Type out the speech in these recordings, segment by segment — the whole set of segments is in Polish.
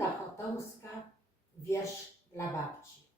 Wanda Chotomska, wiersz dla babci.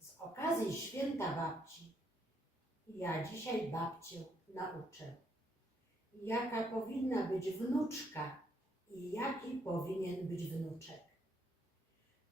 Z okazji święta babci, ja dzisiaj babcię nauczę, jaka powinna być wnuczka i jaki powinien być wnuczek.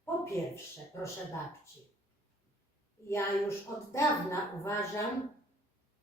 Po pierwsze, proszę babci, ja już od dawna uważam,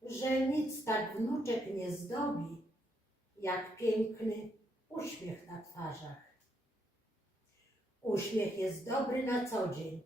że nic tak wnuczek nie zdobi, jak piękny uśmiech na twarzach. Uśmiech jest dobry na co dzień,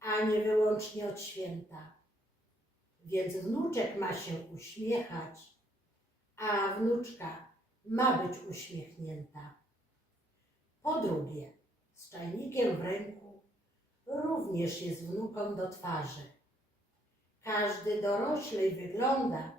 a nie wyłącznie od święta. Więc wnuczek ma się uśmiechać, a wnuczka ma być uśmiechnięta. Po drugie, z czajnikiem w ręku również jest wnukom do twarzy. Każdy doroślej wygląda,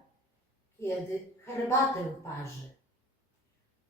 kiedy herbatę parzy.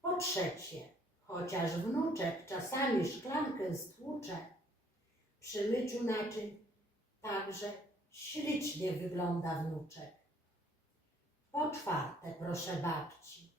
Po trzecie, chociaż wnuczek czasami szklankę stłucze, przy myciu naczyń także ślicznie wygląda wnuczek. Po czwarte, proszę babci,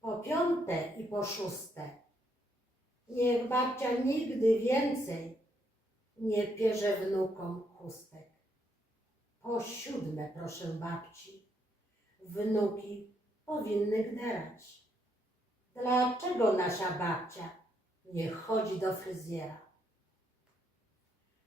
po piąte i po szóste, niech babcia nigdy więcej nie pierze wnukom chustek. Po siódme, proszę babci, wnuki powinny gderać. Dlaczego nasza babcia nie chodzi do fryzjera?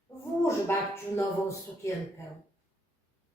Włóż babciu nową sukienkę.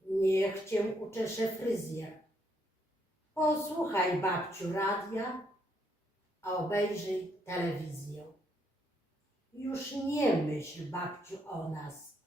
Niech cię uczesze fryzjer. Posłuchaj babciu radia, a obejrzyj telewizję. Już nie myśl babciu o nas.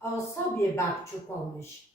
O sobie babciu pomyśl.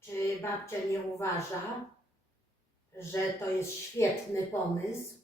Czy babcia nie uważa, że to jest świetny pomysł?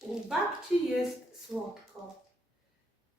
U babci jest słodko.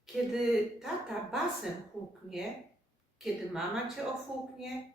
Kiedy tata basem huknie, kiedy mama cię ofuknie,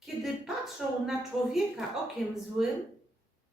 kiedy patrzą na człowieka okiem złym,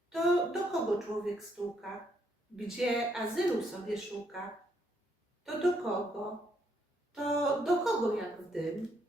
to do kogo człowiek stuka? Gdzie azylu sobie szuka? To do kogo? To do kogo jak w dym?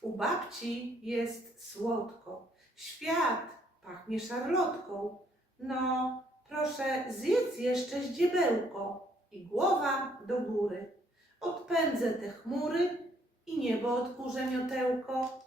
U babci jest słodko. Świat pachnie szarlotką. No, proszę, zjedz jeszcze ździebełko i głowa do góry. Odpędzę te chmury i niebo odkurzę miotełko.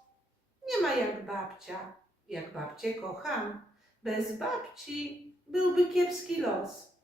Nie ma jak babcia, jak babcię kocham. Bez babci byłby kiepski los.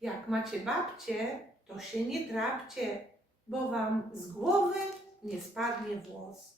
Jak macie babcię, to się nie trapcie, bo wam z głowy nie spadnie włos.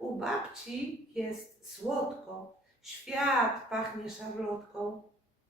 U babci jest słodko, świat pachnie szarlotką.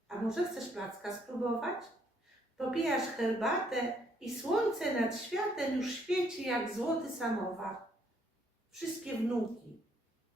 A może chcesz placka spróbować? Popijasz herbatę i słońce nad światem już świeci jak złoty samowar. Wszystkie wnuki,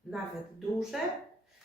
nawet duże,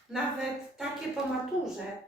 nawet takie po maturze,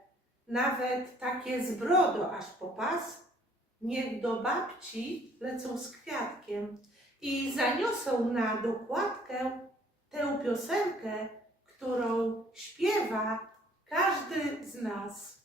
nawet takie z brodo aż po pas, niech do babci lecą z kwiatkiem i zaniosą na dokładkę tę piosenkę, którą śpiewa każdy z nas.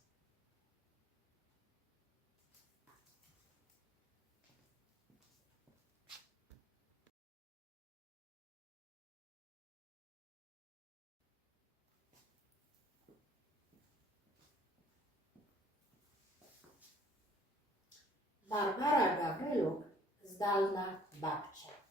Barbara Gawryluk, zdalna babcia.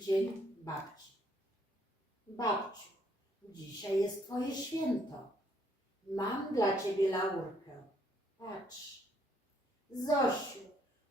Dzień babci. Babciu, dzisiaj jest twoje święto. Mam dla ciebie laurkę. Patrz. Zosiu,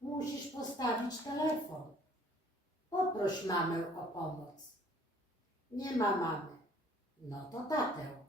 musisz postawić telefon. Poproś mamę o pomoc. Nie ma mamy. No to tatę.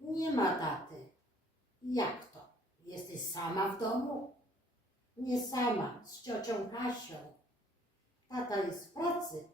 Nie ma taty. Jak to? Jesteś sama w domu? Nie sama, z ciocią Kasią. Tata jest w pracy,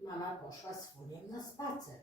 mama poszła z funiem na spacer.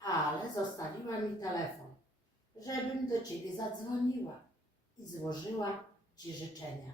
Ale zostawiła mi telefon, żebym do ciebie zadzwoniła i złożyła ci życzenia.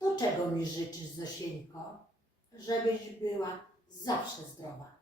Do czego mi życzysz, Zosieńko? Żebyś była zawsze zdrowa,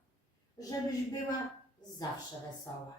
żebyś była zawsze wesoła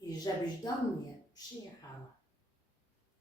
i żebyś do mnie przyjechała.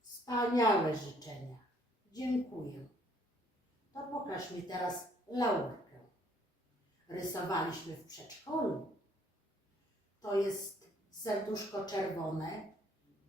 Wspaniałe życzenia. Dziękuję. To pokaż mi teraz laurkę. Rysowaliśmy w przedszkolu. To jest serduszko czerwone,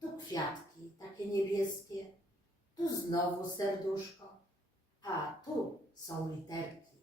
tu kwiatki takie niebieskie, tu znowu serduszko, a tu są literki.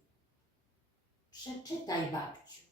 Przeczytaj, babciu.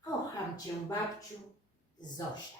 Kocham cię, babciu, Zosia.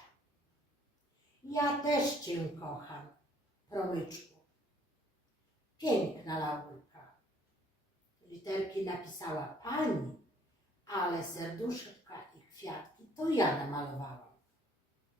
Ja też cię kocham, promyczku. Piękna laurka. Literki napisała pani, ale serduszka i kwiatki to ja namalowałam.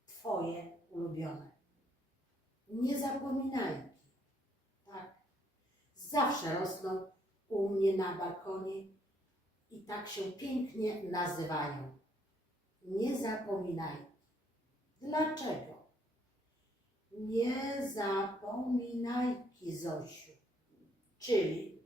Twoje ulubione. Nie zapominajki. Tak. Zawsze rosną u mnie na balkonie i tak się pięknie nazywają. Nie zapominajki. Dlaczego? Nie zapominajki, Zosiu. Czyli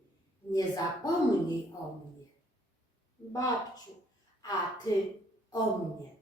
nie zapomnij o mnie. Babciu, a ty o mnie.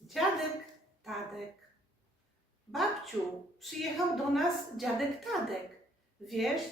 Dziadek Tadek. Babciu, przyjechał do nas dziadek Tadek. Wiesz,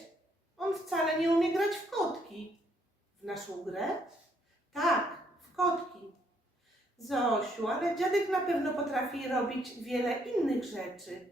on wcale nie umie grać w kotki. W naszą grę? Tak, w kotki. Zosiu, ale dziadek na pewno potrafi robić wiele innych rzeczy.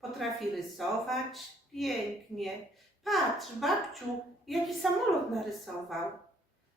Potrafi rysować pięknie. Patrz, babciu, jaki samolot narysował.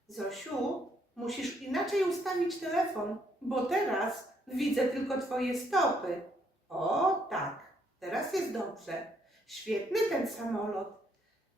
Zosiu, musisz inaczej ustawić telefon, bo teraz widzę tylko twoje stopy. O, tak, teraz jest dobrze. Świetny ten samolot.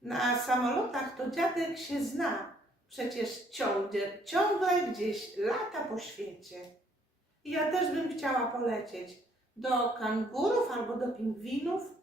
Na samolotach to dziadek się zna. Przecież ciągle, ciągle gdzieś lata po świecie. Ja też bym chciała polecieć do kangurów albo do pingwinów.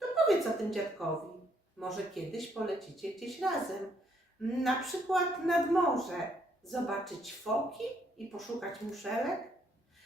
To powiedz o tym dziadkowi. Może kiedyś polecicie gdzieś razem. Na przykład nad morze. Zobaczyć foki i poszukać muszelek.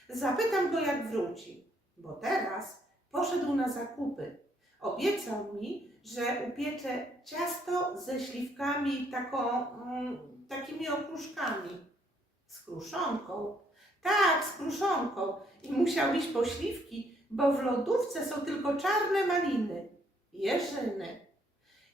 Zapytam go, jak wróci, bo teraz poszedł na zakupy. Obiecał mi, że upiecze ciasto ze śliwkami taką, mm, takimi okruszkami. Z kruszonką. Tak, z. I musiał iść po śliwki, bo w lodówce są tylko czarne maliny. Jerzyny.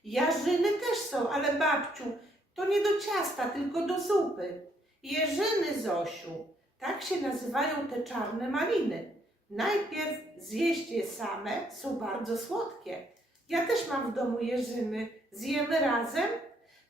Jarzyny też są, ale babciu, to nie do ciasta, tylko do zupy. Jerzyny, Zosiu. Tak się nazywają te czarne maliny. Najpierw zjeść je same, są bardzo słodkie. Ja też mam w domu jeżyny. Zjemy razem?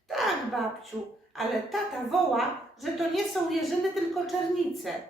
Tak, babciu, ale tata woła, że to nie są jeżyny, tylko czernice.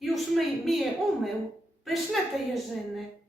Już my, mi je umył. Pyszne te jeżyny.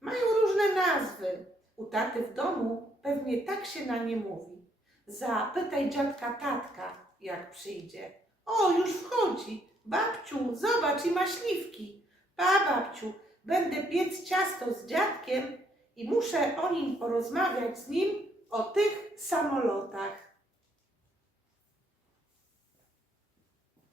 Mają różne nazwy. U taty w domu pewnie tak się na nie mówi. Zapytaj dziadka tatka, jak przyjdzie. O, już wchodzi. Babciu, zobacz i ma śliwki. Pa, babciu, będę piec ciasto z dziadkiem i muszę o nim porozmawiać z nim o tych samolotach.